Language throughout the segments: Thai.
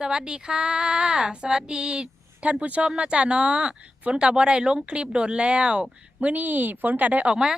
สวัสดีค่ะ สวัสดีท่านผู้ชมเนาะจ้ะเนาะฝนกับบ่ได้ลงคลิปโดนแล้วมื้อนี้ฝนก็ได้ออกมา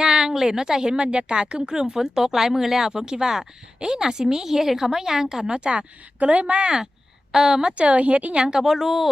ย่างเล่นเนาะจ้ะเห็นบรรยากาศครึมๆฝนตกหลายมือแล้วฝนคิดว่าเอ๊ะน่าสิมีเฮ็ดเห็นเขามาย่างกันเนาะจ้ะก็เลยมาเออมาเจอเฮ็ดอีหยังก็บ่รู้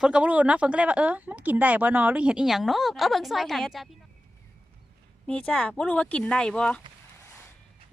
ฝนก็บ่รู้เนาะฝนก็เลยว่าเออมันกินได้บ่เนาะหรือเฮ็ดอีหยังเนาะเอาเบิ่งซอยกันจ้ะพี่น้องนี่จ้ะบ่รู้ว่ากินได้บ่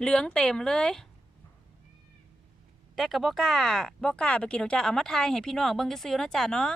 เหลืองเต็มเลย แต่ก็บ่กล้าบ่กล้าไปกินหรอกจ้ะเอามาทายให้พี่น้องเบิ่งซื่อนะจ้ะเนาะ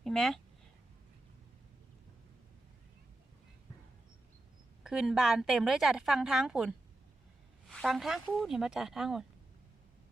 เห็นไหมขึ้นบานเต็มเลยจ้ะฟังทางพุนฟังทางพุนเห็นไหมจ้ะทางพุน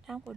ทางพุน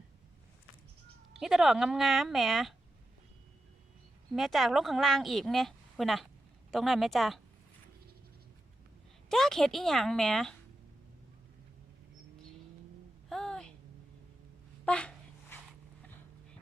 นี่แต่ดอกงามๆแหมแม่จ้าลงข้างล่างอีกเนี่ยพุ่นน่ะ ตรงนั้นแม่จ้าจ้าเข็ดอีหยังแหมเฮ้ย ไป้า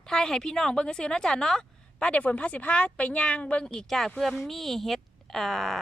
ทาย ให้พี่น้องเบิ่งซื้อนาะจ้ะเนาะป้าเดี๋ยวฝนพาสิพาไปย่างเบิ่งอีกจ้ะเพื่อมันมีเฮ็ดอ่า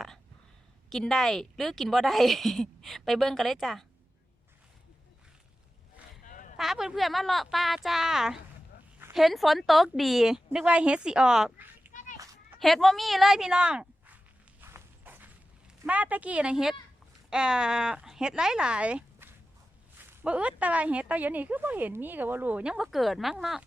กินได้หรือกินบ่ได้ ไปเบิ่งกันเลยจ้ะพาเพื่อนๆมาเลาะปลาจ้า เห็นฝนตกดี นึกว่าเฮ็ดสิออกเฮ็ดบ่มีเลยพี่น้อง มาตะกี้น่ะเฮ็ดเอ่อเฮ็ดหลายๆบ่อึดแต่ว่าเห็ดแตะเดี๋ยวนี้คือบ่เห็นมีกับบ่รู้ยังบ่เกิดมั้งเนาะ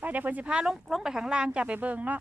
ไปเดี๋ยวเฟินสิพาลงลงไปข้างล่างจะไปเบิ่งเนาะ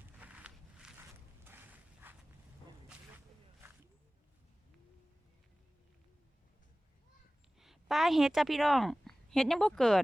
ปลาเห็ดจ้ะพี่น้อง เห็ดยังบ่เกิด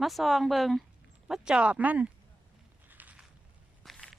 มาซองเบิงมาจอบมัน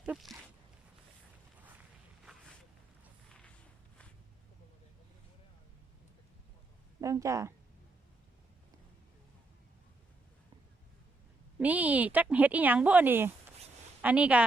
ปึ๊บเบิงจ้า นี่จักเห็ดอีหยังบ่นี่ อันนี้ก็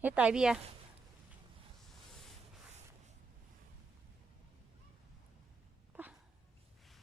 เห็ดไตเบีย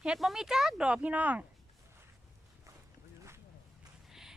เห็ดบ่มีจักดอกพี่น้อง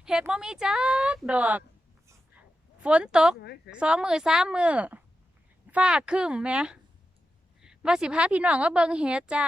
เห็ดบ่มีจักดอก ฝนตกสองมือสามมือฟ้าครึ้มแหมว่าสิพาพี่น้องว่าเบิงเฮ็ดจ้า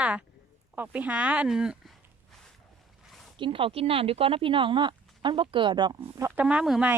ออกไปหาอัน กินเขาวกินน้ำดีกว่าเนาะพี่น้องเนาะมันบ่เกิดดอกเพราะจะมามือใหม่